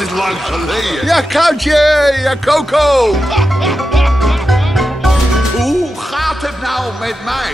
is lang geleden. Ja, Kraantje, ja, Coco. Hoe gaat het nou met mij?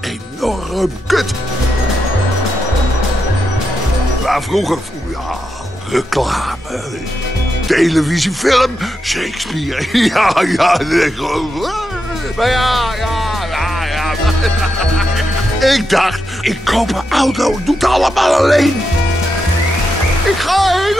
Enorm kut. Maar vroeger, ja, reclame, televisiefilm, Shakespeare. Ja, ja. Maar ja, ja, ja, ja. Ik dacht, ik koop een auto, doe het allemaal alleen.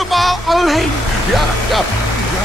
Helemaal alleen. Ja, ja, ja.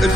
De,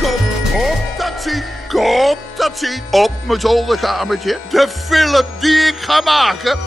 kom op dat zien, kom dat zien. Op mijn zolderkamertje. De film die ik ga maken.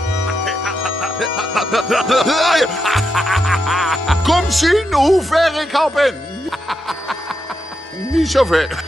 Kom zien hoe ver ik al ben. Niet zo ver.